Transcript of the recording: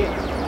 Yeah.